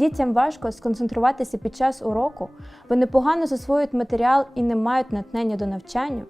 Дітям важко сконцентруватися під час уроку, вони погано засвоюють матеріал і не мають натхнення до навчання.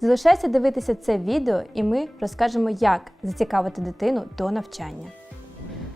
Залишайся дивитися це відео, і ми розкажемо, як зацікавити дитину до навчання.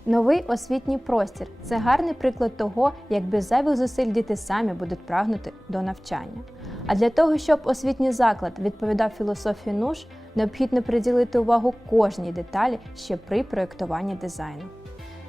Новий освітній простір це гарний приклад того, як без зайвих зусиль діти самі будуть прагнути до навчання. А для того, щоб освітній заклад відповідав філософії НУШ, необхідно приділити увагу кожній деталі ще при проєктуванні дизайну.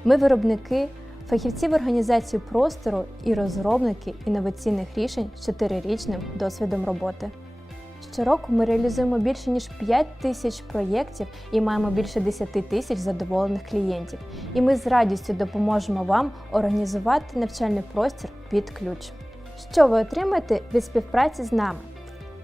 Ми виробники, фахівці в організації простору і розробники інноваційних рішень з чотирирічним досвідом роботи. Щороку ми реалізуємо більше ніж 5 тисяч проєктів і маємо більше 10 тисяч задоволених клієнтів. І ми з радістю допоможемо вам організувати навчальний простір під ключ. Що ви отримаєте від співпраці з нами?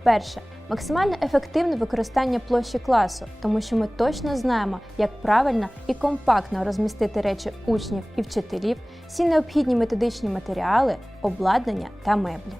Перше. Максимально ефективне використання площі класу, тому що ми точно знаємо, як правильно і компактно розмістити речі учнів і вчителів, всі необхідні методичні матеріали, обладнання та меблі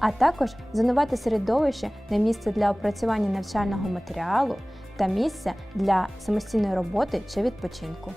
а також зонувати середовище на місце для опрацювання навчального матеріалу та місце для самостійної роботи чи відпочинку.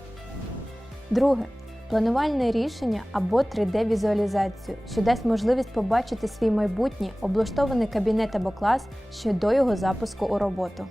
Друге планувальне рішення або 3D-візуалізацію, що дасть можливість побачити свій майбутній облаштований кабінет або клас ще до його запуску у роботу.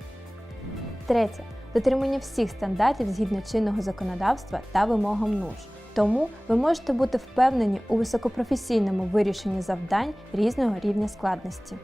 Третє дотримання всіх стандартів згідно чинного законодавства та вимогам НУШ. Тому ви можете бути впевнені у високопрофесійному вирішенні завдань різного рівня складності.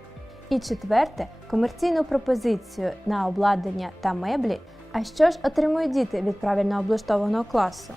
І четверте комерційну пропозицію на обладнання та меблі. А що ж отримують діти від правильно облаштованого класу?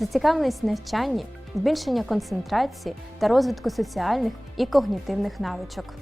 Зацікавленість в навчанні, збільшення концентрації та розвитку соціальних і когнітивних навичок.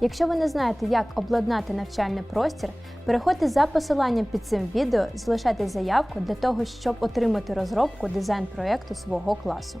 Якщо ви не знаєте, як обладнати навчальний простір, переходьте за посиланням під цим відео, залишайте заявку для того, щоб отримати розробку дизайн-проєкту свого класу.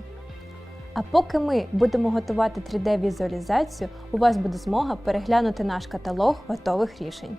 А поки ми будемо готувати 3D-візуалізацію, у вас буде змога переглянути наш каталог готових рішень.